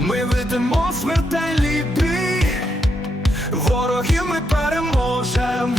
Ми ведемо смертельний бій, ворогів ми переможем,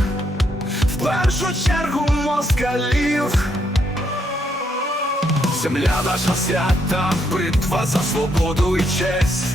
в першу чергу москалів. Земля наша свята, битва за свободу і честь.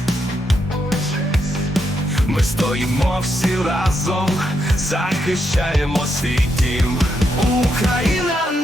Ми стоїмо всі разом, захищаємо свій дім. Україна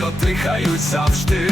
вільно дихають завжди.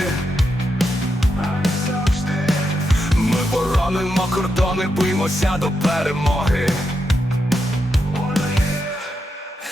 Ми боронимо кордони, боїмося до перемоги.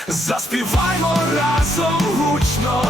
Заспіваймо разом гучно,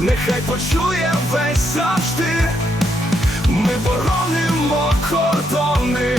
нехай почує весь завжди. Ми боронимо кордони,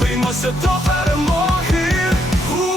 боїмося до перемоги.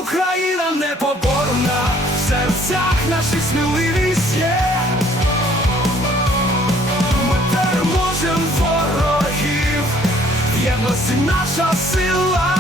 Україна непоборна, в серцях наших сміливість наша сила.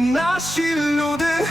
Наші люди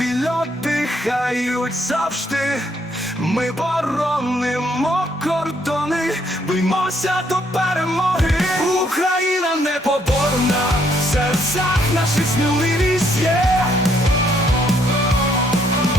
вільно дихають завжди. Ми боронимо кордони, биймося до перемоги. Україна непоборна, в серцях наших сміливість є.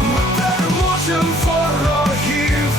Ми переможемо ворогів,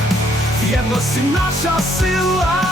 в єдності наша сила.